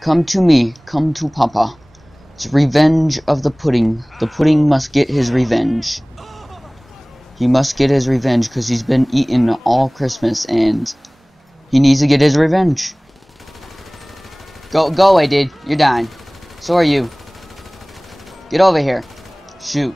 Come to me. Come to Papa. It's revenge of the pudding. The pudding must get his revenge. He must get his revenge because he's been eaten all Christmas and he needs to get his revenge. Go, go away, dude. You're dying. So are you. Get over here. Shoot.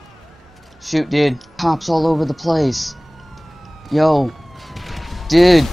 Shoot, dude. Cops all over the place. Yo. Dude.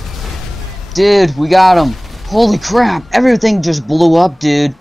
Dude, we got him. Holy crap. Everything just blew up, dude.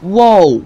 Whoa.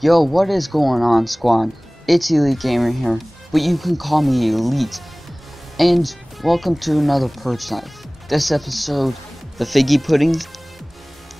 Yo, what is going on, squad? It's Elite Gamer here, but you can call me Elite. And welcome to another Purge Life. This episode, the Figgy Pudding,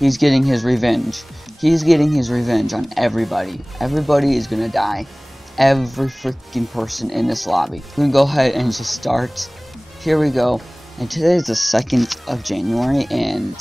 he's getting his revenge. He's getting his revenge on everybody. Everybody is gonna die. Every freaking person in this lobby. We can go ahead and just start. Here we go. And today is the 2nd of January, and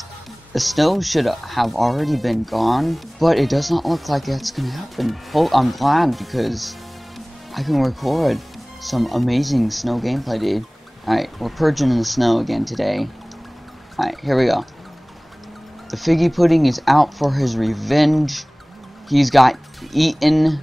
the snow should have already been gone, but it does not look like that's to happen. Oh, I'm glad because I can record some amazing snow gameplay, dude. Alright, we're purging in the snow again today. Alright, here we go. The Figgy Pudding is out for his revenge. He's got eaten,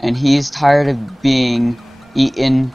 and he's tired of being eaten.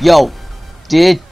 Yo, did...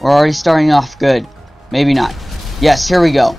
We're already starting off good. Maybe not. Yes, here we go.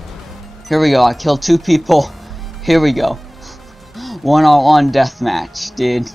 Here we go. I killed two people. Here we go. One-on-one deathmatch, dude.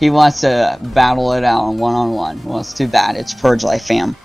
He wants to battle it out on one-on-one. -on -one. Well, it's too bad. It's Purge Life, fam.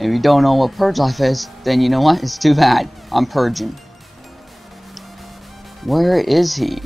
If you don't know what Purge Life is, then you know what? It's too bad. I'm purging. Where is he?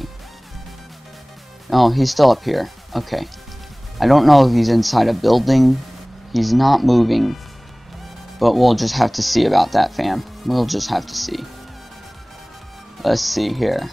Oh, he's still up here. Okay. I don't know if he's inside a building. He's not moving. But we'll just have to see about that, fam. We'll just have to see. Let's see here.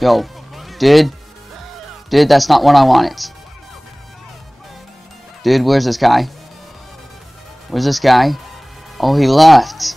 Yo, dude. Dude, that's not what I wanted. Dude, where's this guy? Where's this guy? Oh, he left.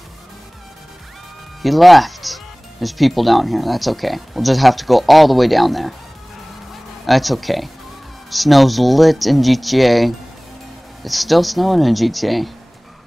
He left. There's people down here. That's okay. We'll just have to go all the way down there. That's okay. Snow's lit in GTA. It's still snowing in GTA.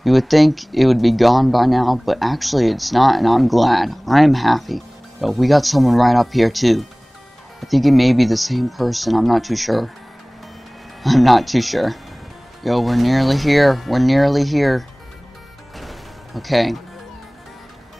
You would think it would be gone by now, but actually it's not, and I'm glad. I'm happy. Yo, we got someone right up here, too. I think it may be the same person. I'm not too sure. I'm not too sure. Yo, we're nearly here. We're nearly here. Okay.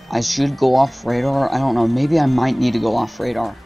I should go off radar. I don't know. Maybe I might need to go off radar.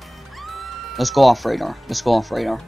Let's go off radar. Let's go off radar.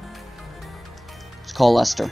Let's call Lester.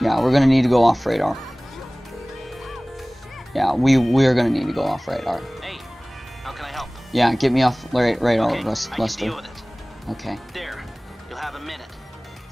Yeah, we're gonna need to go off radar. Yeah, we we're gonna need to go off radar. Hey, how can I help? Yeah, get me off radar, okay, Lester. I can deal with it. Okay. There, you'll have a minute.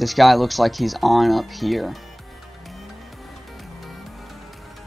This guy looks like he's on up here.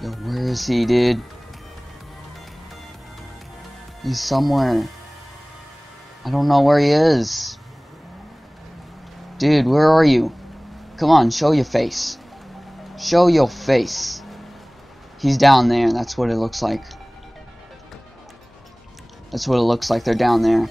Yo, where is he, dude? He's somewhere. I don't know where he is. Dude, where are you? Come on, show your face. Show your face. He's down there, that's what it looks like. That's what it looks like, they're down there.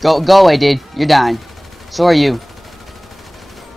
Go, go away, dude. You're dying. So are you.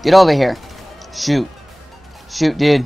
Get over here. Shoot. Shoot, dude.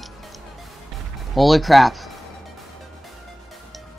Holy crap.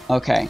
Okay.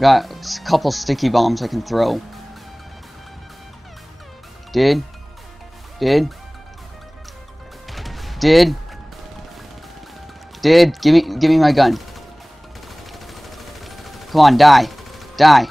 Got a couple sticky bombs I can throw. Did? Did? Did? Did? Give me, give me my gun. Come on, die. Die.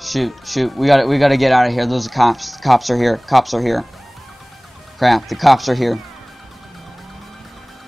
Shoot, shoot. We got we got to get out of here. Those cops. Cops are here. Cops are here. Crap, the cops are here.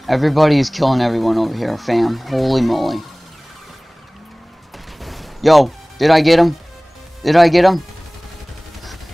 Everybody is killing everyone over here, fam. Holy moly. Yo, did I get him? Did I get him?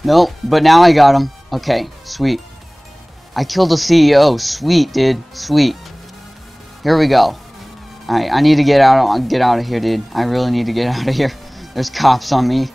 No, but now I got him. Okay, sweet. I killed the CEO. Sweet, dude. Sweet. Here we go. Alright, I need to get out of get out of here, dude. I really need to get out of here. There's cops on me.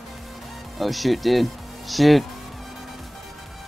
Oh shoot, dude. Shoot.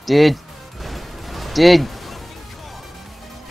Dude. Dude.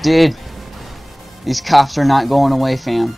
Dude. These cops are not going away, fam.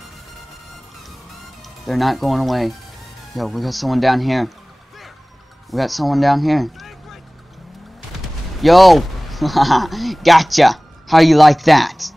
They're not going away. Yo, we got someone down here. We got someone down here. Yo! gotcha! How you like that?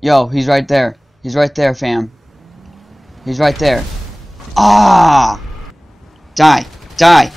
Yo, he's right there. He's right there, fam. He's right there. Ah! Die. Die.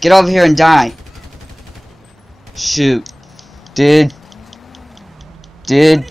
Get over here and die. Shoot. Did. Did.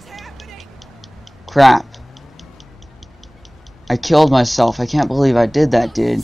Crap. I killed myself. I can't believe I did that, dude.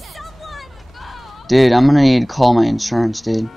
Dude, I'm gonna need to call my insurance, dude.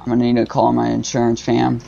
I'm gonna need to call my insurance, fam.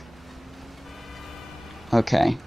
Okay.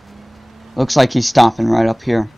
Looks like he's stopping right up here.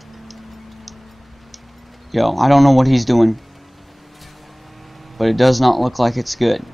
Yo, I don't know what he's doing. But it does not look like it's good.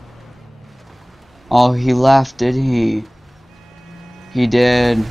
Oh, he left, did he? He did.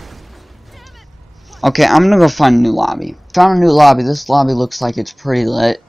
Okay, I'm gonna go find a new lobby. Found a new lobby. This lobby looks like it's pretty lit.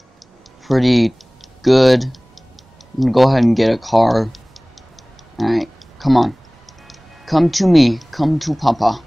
Pretty good. I'm gonna go ahead and get a car. Alright, come on. Come to me. Come to Papa.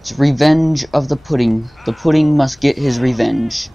It's revenge of the pudding. The pudding must get his revenge.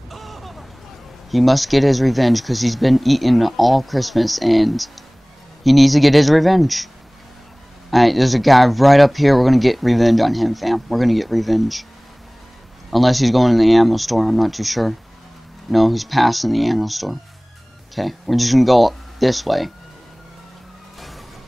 He must get his revenge because he's been eaten all Christmas and he needs to get his revenge. Alright, there's a guy right up here. We're going to get revenge on him, fam. We're going to get revenge. Unless he's going in the ammo store. I'm not too sure. No, he's passing the ammo store. Okay, we're just going to go up this way.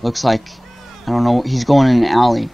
Looks like, I don't know, he's going in an alley.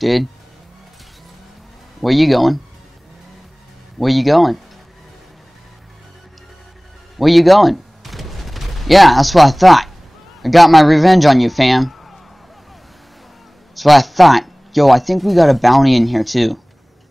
Dude? Where you going? Where you going? Where you going? Yeah, that's what I thought. I got my revenge on you, fam. That's what I thought. Yo, I think we got a bounty in here, too.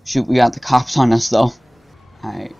Shoot, we got the cops on us, though. Alright.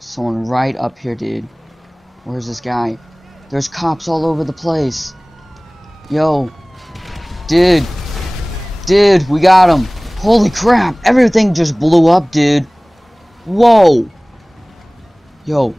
Someone right up here, dude. Where's this guy? There's cops all over the place. Yo. Dude. Dude, we got him. Holy crap. Everything just blew up, dude. Whoa. Yo.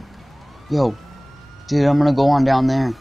Yo. Dude, I'm gonna go on down there.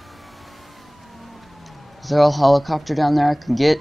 Is there a helicopter down there I can get?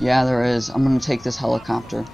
Yeah, there is. I'm gonna take this helicopter.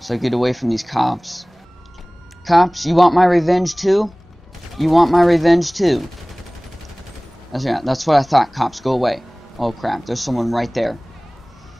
So I get away from these cops. Cops, you want my revenge too? You want my revenge too? That's yeah, that's what I thought. Cops, go away. Oh crap, there's someone right there.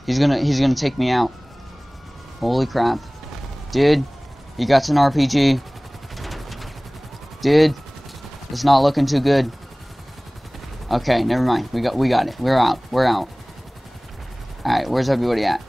He's gonna he's gonna take me out. Holy crap. Dude, he got an RPG. Dude, it's not looking too good. Okay, never mind. We got we got it. We're out. We're out. Alright, where's everybody at?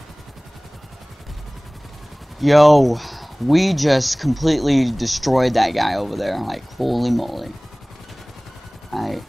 Yo, we just completely destroyed that guy over there. Like, holy moly. Alright.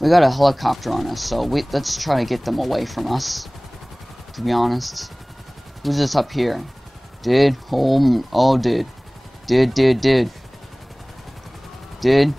We got a helicopter on us, so we, let's try to get them away from us. To be honest. Who's this up here? Did home oh did. Did did did. Did.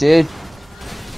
Did.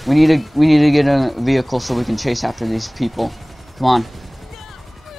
We need to we need to get a vehicle so we can chase after these people. Come on.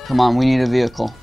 Come on, we need a vehicle.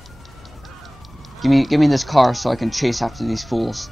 Give me give me this car so I can chase after these fools.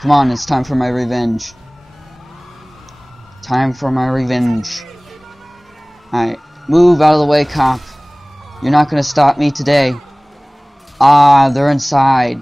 Come on, it's time for my revenge. Time for my revenge. Alright. Move out of the way, cop. You're not gonna stop me today. Ah, they're inside.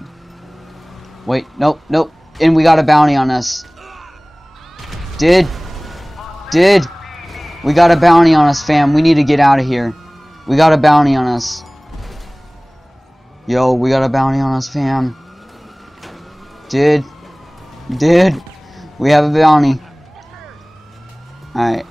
Wait, nope, nope. And we got a bounty on us. Did. Did. We got a bounty on us, fam. We need to get out of here. We got a bounty on us. Yo, we got a bounty on us, fam. Did. Did. We have a bounty. Alright.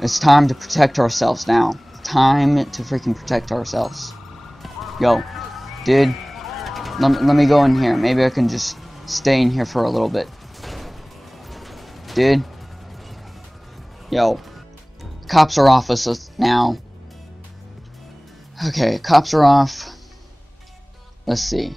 It's time to protect ourselves now. Time to freaking protect ourselves. Yo. Did. Let, let me go in here. Maybe I can just stay in here for a little bit. Did. Yo. Cops are off us now. Okay, cops are off. Let's see.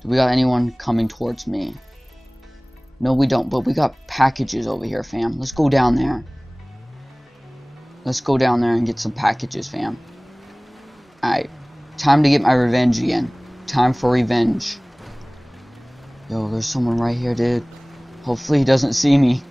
Do we got anyone coming towards me? No, we don't, but we got packages over here, fam. Let's go down there. Let's go down there and get some packages, fam. Alright. Time to get my revenge again. Time for revenge. Yo, there's someone right here, dude. Hopefully he doesn't see me.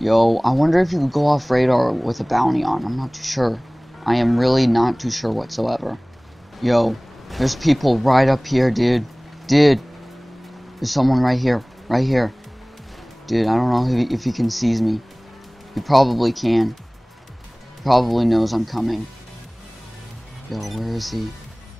Yo, I wonder if you could go off radar with a bounty on. I'm not too sure. I am really not too sure whatsoever. Yo, there's people right up here, dude. Dude. There's someone right here. Right here. Dude, I don't know if he, can seize me. He probably can. Probably knows I'm coming. Yo, where is he?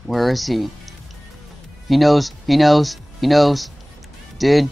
Where is he? He knows. He knows. He knows. Did.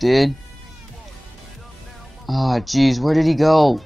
Did. Ah, oh, jeez. Where did he go?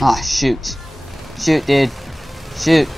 Ah, shoot. Shoot, dude. Shoot.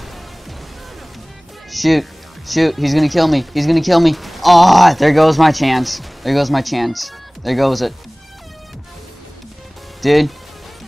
Shoot. Shoot. He's gonna kill me. He's gonna kill me. Ah, oh, there goes my chance. There goes my chance. There goes it. Dude.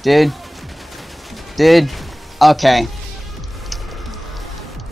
Dude. Dude. Okay.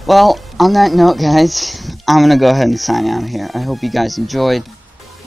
Well, on that note, guys, I'm gonna go ahead and sign out here. I hope you guys enjoyed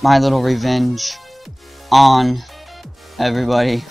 my little revenge on everybody.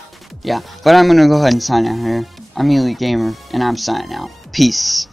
Yeah, but I'm gonna go ahead and sign out here. I'm Elite Gamer, and I'm signing out. Peace.